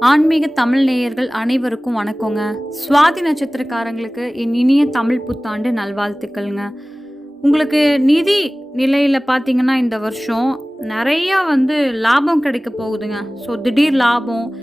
ஆன்மீக தமிழ் நேயர்கள் அனைவருக்கும் வணக்கங்க. சுவாதி நட்சத்திரக்காரங்களுக்கு என் இனிய தமிழ் புத்தாண்டு நல்வாழ்த்துக்கள்ங்க. உங்களுக்கு நிதி நிலையில் பார்த்தீங்கன்னா இந்த வருஷம் நிறையா வந்து லாபம் கிடைக்க போகுதுங்க. ஸோ திடீர் லாபம்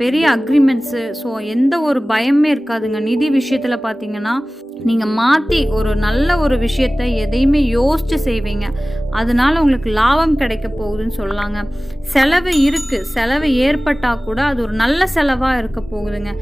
பெரிய அக்ரிமெண்ட்ஸு ஸோ எந்த ஒரு பயமே இருக்காதுங்க. நிதி விஷயத்தில் பார்த்தீங்கன்னா நீங்கள் மாற்றி ஒரு நல்ல ஒரு விஷயத்தை எதையுமே யோசித்து செய்வீங்க. அதனால் உங்களுக்கு லாபம் கிடைக்க போகுதுன்னு சொல்லலாங்க செலவு இருக்குது செலவு ஏற்பட்டால் கூட அது ஒரு நல்ல செலவாக இருக்க போகுதுங்க.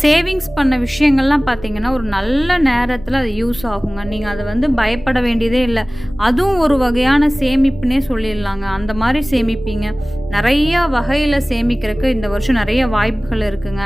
சேவிங்ஸ் பண்ண விஷயங்கள்லாம் பார்த்தீங்கன்னா ஒரு நல்ல நேரத்தில் அது யூஸ் ஆகுங்க. நீங்கள் அதை வந்து பயப்பட வேண்டியதே இல்லை. அதுவும் ஒரு வகையான சேமிப்புனே சொல்லிடலாங்க. அந்த மாதிரி சேமிப்பீங்க. நிறைய வகையில் சேமிக்கிறதுக்கு இந்த வருஷம் நிறைய வாய்ப்புகள் இருக்குங்க.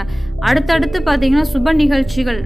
அடுத்தடுத்து பார்த்தீங்கன்னா சுப நிகழ்ச்சிகள்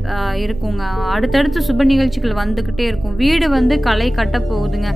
இருக்குங்க. அடுத்தடுத்து சுப நிகழ்ச்சிகள் வந்துக்கிட்டே இருக்கும். வீடு வந்து களை கட்ட போகுதுங்க.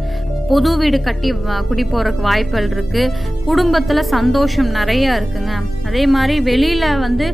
புது வீடு கட்டி குடி போகிறதுக்கு வாய்ப்புகள் இருக்குது குடும்பத்தில் சந்தோஷம் நிறையா இருக்குங்க. அதே மாதிரி வெளியில் வந்து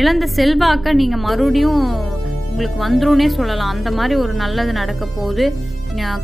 இழந்த செல் செல்வாக்க நீங்கள் மறுபடியும் உங்களுக்கு வந்துரும்னே சொல்லலாம். அந்த மாதிரி ஒரு நல்லது நடக்க போகுது.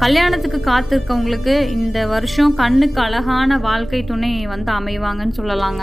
கல்யாணத்துக்கு காத்திருக்கவங்களுக்கு இந்த வருஷம் கண்ணுக்கு அழகான வாழ்க்கை துணை வந்து அமைவாங்கன்னு சொல்லலாங்க.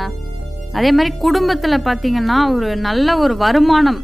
அதே மாதிரி குடும்பத்தில் பார்த்தீங்கன்னா ஒரு நல்ல ஒரு வருமானம்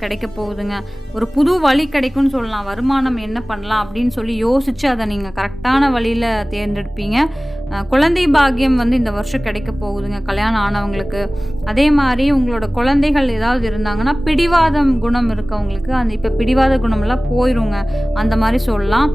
கிடைக்க போகுதுங்க. ஒரு புது வழி கிடைக்கும்னு சொல்லலாம். வருமானம் என்ன பண்ணலாம் அப்படின்னு சொல்லி யோசித்து அதை நீங்கள் கரெக்டான வழியில் தேர்ந்தெடுப்பீங்க. குழந்தை பாக்கியம் வந்து இந்த வருஷம் கிடைக்க போகுதுங்க. கல்யாணம் ஆனவங்களுக்கு. அதே மாதிரி உங்களோட குழந்தைகள் ஏதாவது இருந்தாங்கன்னா பிடிவாதம் குணம் இருக்கவங்களுக்கு அந்த இப்போ பிடிவாத குணமெல்லாம் போயிருங்க. அந்த மாதிரி சொல்லலாம்.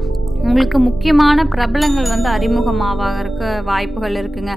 உங்களுக்கு முக்கியமான பிரபலங்கள் வந்து அறிமுகமாவதற்கு வாய்ப்புகள் இருக்குங்க.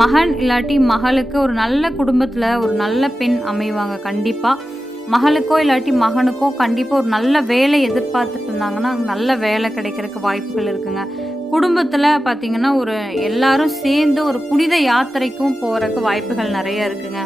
மகன் இல்லாட்டி மகளுக்கு ஒரு நல்ல குடும்பத்தில் ஒரு நல்ல பெண் அமைவாங்க கண்டிப்பாக மகளுக்கோ இல்லாட்டி மகனுக்கோ கண்டிப்பாக ஒரு நல்ல வேலை எதிர்பார்த்துட்டு இருந்தாங்கன்னா நல்ல வேலை கிடைக்கிறதுக்கு வாய்ப்புகள் இருக்குங்க. குடும்பத்தில் பார்த்தீங்கன்னா ஒரு எல்லாரும் சேர்ந்து ஒரு புனித யாத்திரைக்கும் போகிறக்கு வாய்ப்புகள் நிறைய இருக்குங்க.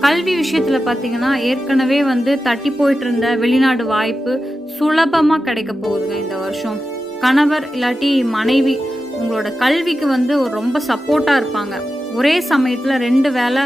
கல்வி விஷயத்தில் பார்த்தீங்கன்னா ஏற்கனவே வந்து தட்டி போயிட்டு இருந்த வெளிநாடு வாய்ப்பு சுலபமாக கிடைக்க போகுதுங்க இந்த வருஷம். கணவர் இல்லாட்டி மனைவி உங்களோட கல்விக்கு வந்து ரொம்ப சப்போர்ட்டாக இருப்பாங்க. ஒரே சமயத்தில் ரெண்டு வேலை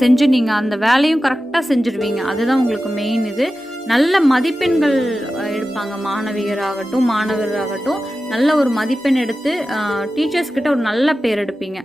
செஞ்சு நீங்கள் அந்த வேலையும் கரெக்டாக செஞ்சுருவீங்க. அதுதான் உங்களுக்கு மெயின் இது. நல்ல மதிப்பெண்கள் எடுப்பாங்க. மாணவியராகட்டும் மாணவராகட்டும். நல்ல ஒரு மதிப்பெண் எடுத்து டீச்சர்ஸ்கிட்ட ஒரு நல்ல பேர் எடுப்பீங்க.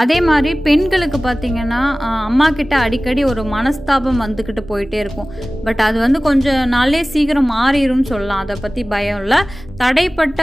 அதே மாதிரி பெண்களுக்கு பார்த்தீங்கன்னா அம்மா கிட்ட அடிக்கடி ஒரு மனஸ்தாபம் வந்துக்கிட்டு போயிட்டே இருக்கும். பட் அது வந்து கொஞ்சம் நாளே சீக்கிரம் மாறிடும்னு சொல்லலாம். அதை பற்றி பயம் இல்லை. தடைப்பட்ட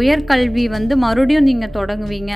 உயர்கல்வி வந்து மறுபடியும் நீங்கள் தொடங்குவீங்க.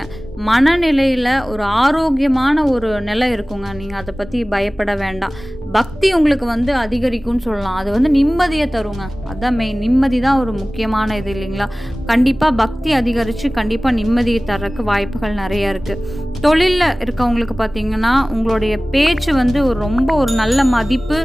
மனநிலையில் ஒரு ஆரோக்கியமான ஒரு நிலை இருக்குங்க. நீங்கள் அதை பற்றி பயப்பட வேண்டாம். பக்தி உங்களுக்கு வந்து அதிகரிக்கும்னு சொல்லலாம். அது வந்து நிம்மதியை தருங்க. அதான் மெயின் நிம்மதி தான் ஒரு முக்கியமான இது இல்லைங்களா? கண்டிப்பாக பக்தி அதிகரித்து கண்டிப்பாக நிம்மதியை தர்றதுக்கு வாய்ப்புகள் நிறைய இருக்குது தொழிலில் இருக்கவங்களுக்கு பார்த்தீங்கன்னா உங்களுடைய பேச்சு வந்து ஒரு ரொம்ப ஒரு நல்ல மதிப்பு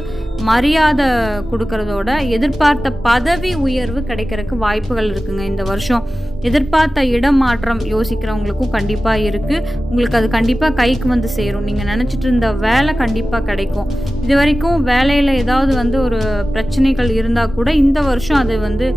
மரியாதை கொடுக்கறதோட எதிர்பார்த்த பதவி உயர்வு கிடைக்கிறதுக்கு வாய்ப்புகள் இருக்குங்க இந்த வருஷம். எதிர்பார்த்த இடமாற்றம் யோசிக்கிறவங்களுக்கும் கண்டிப்பாக இருக்குது உங்களுக்கு அது கண்டிப்பாக கைக்கு வந்து சேரும். நீங்கள் நினச்சிட்டு இருந்த வேலை கண்டிப்பாக கிடைக்கும். இது வரைக்கும் வேலையில் ஏதாவது வந்து ஒரு பிரச்சனைகள் இருந்தால் கூட இந்த வருஷம் அது வந்து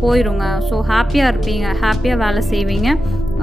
போயிடுங்க ஸோ ஹாப்பியாக இருப்பீங்க. ஹாப்பியாக வேலை செய்வீங்க.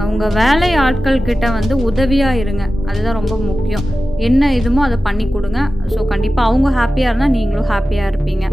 உங்கள் வேலை ஆட்கள் கிட்ட வந்து உதவியாக இருங்க. அதுதான் ரொம்ப முக்கியம். என்ன இதுமோ அதை பண்ணி கொடுங்க. ஸோ கண்டிப்பாக அவங்க ஹாப்பியாக இருந்தால் நீங்களும் ஹாப்பியாக இருப்பீங்க.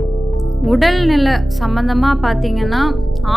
உடல்நிலை சம்மந்தமாக பார்த்தீங்கன்னா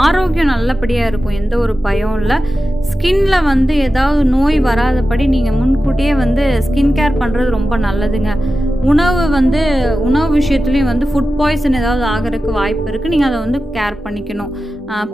ஆரோக்கியம் நல்லபடியாக இருக்கும். எந்த ஒரு பயம் இல்லை. ஸ்கின்ல வந்து ஏதாவது நோய் வராதபடி நீங்கள் முன்கூட்டியே வந்து ஸ்கின் கேர் பண்ணுறது ரொம்ப நல்லதுங்க. உணவு வந்து உணவு விஷயத்துலையும் வந்து ஃபுட் பாய்சன் ஏதாவது ஆகிறதுக்கு வாய்ப்பு இருக்குது நீங்கள் அதை வந்து கேர் பண்ணிக்கணும்.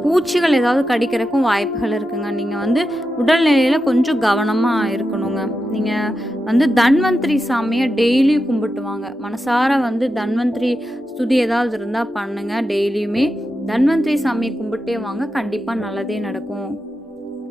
பூச்சிகள் ஏதாவது கடிக்கிறதுக்கும் வாய்ப்புகள் இருக்குங்க. நீங்கள் வந்து உடல்நிலையில் கொஞ்சம் கவனமாக இருக்கணுங்க. நீங்கள் வந்து தன்வந்திரி சாமியை டெய்லியும் கும்பிட்டு வாங்க மனசார வந்து தன்வந்திரி ஸ்துதி ஏதாவது இருந்தால் பண்ணுங்கள் டெய்லியுமே. தன்வந்திரி சாமியை கும்பிட்டே வாங்க. கண்டிப்பாக நல்லதே நடக்கும்.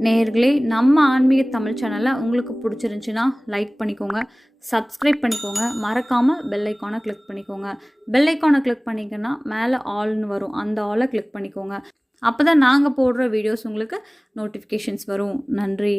நேர்களே நம்ம ஆன்மீக தமிழ் சேனலை உங்களுக்கு பிடிச்சிருந்துச்சின்னா லைக் பண்ணிக்கோங்க சப்ஸ்கிரைப் பண்ணிக்கோங்க மறக்காமல் பெல் ஐக்கானை கிளிக் பண்ணிக்கோங்க. பெல் ஐக்கானை கிளிக் பண்ணிங்கன்னா மேலே ஆல்னு வரும் அந்த ஆலை கிளிக் பண்ணிக்கோங்க. அப்போ தான் நாங்கள் போடுற வீடியோஸ் உங்களுக்கு நோட்டிஃபிகேஷன்ஸ் வரும். நன்றி.